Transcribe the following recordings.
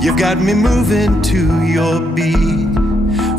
You've got me moving to your beat.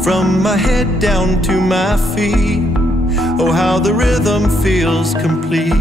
From my head down to my feet. Oh, how the rhythm feels complete.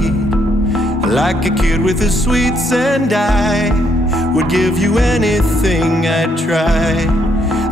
Like a kid with his sweets, and I would give you anything I'd try.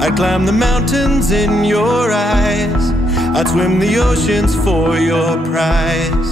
I'd climb the mountains in your eyes. I'd swim the oceans for your prize.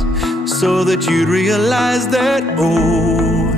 So that you'd realize that, oh,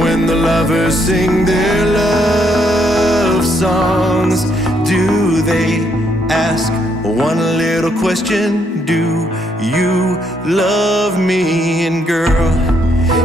when the lovers sing their love songs, do they ask one little question? Do you love me? And girl,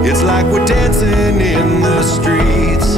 it's like we're dancing in the streets.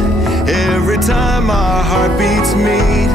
Every time our heartbeats meet,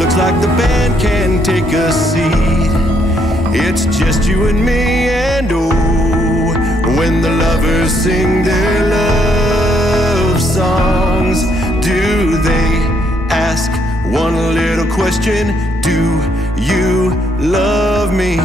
looks like the band can take a seat. It's just you and me, and oh, when the lovers sing one little question? Do you love me?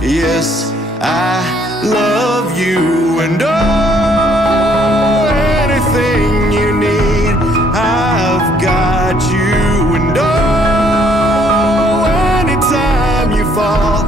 Yes, I love you, and oh, anything you need, I've got you, and oh, anytime you fall,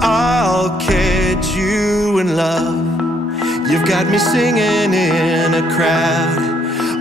I'll catch you in love. You've got me singing in a crowd.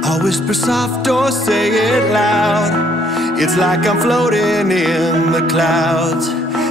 I'll whisper soft or say it loud. It's like I'm floating in the clouds,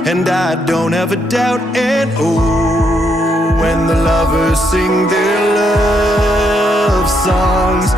and I don't a doubt. And oh, when the lovers sing their love songs,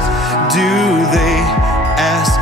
do they ask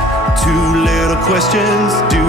two little questions? Do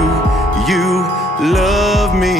you love me?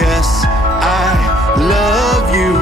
Yes, I love you,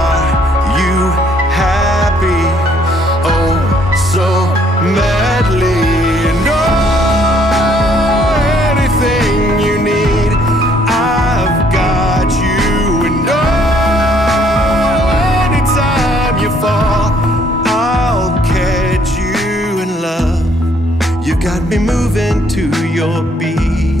your beat.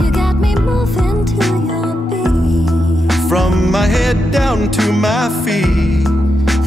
You got me moving to your beat. From my head down to my feet.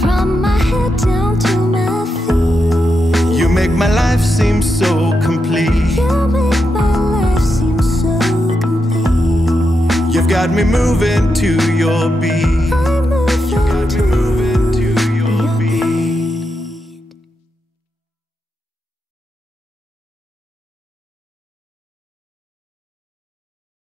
From my head down to my feet. You make my life seem so complete. You make my life seem so complete. You've got me moving to your beat.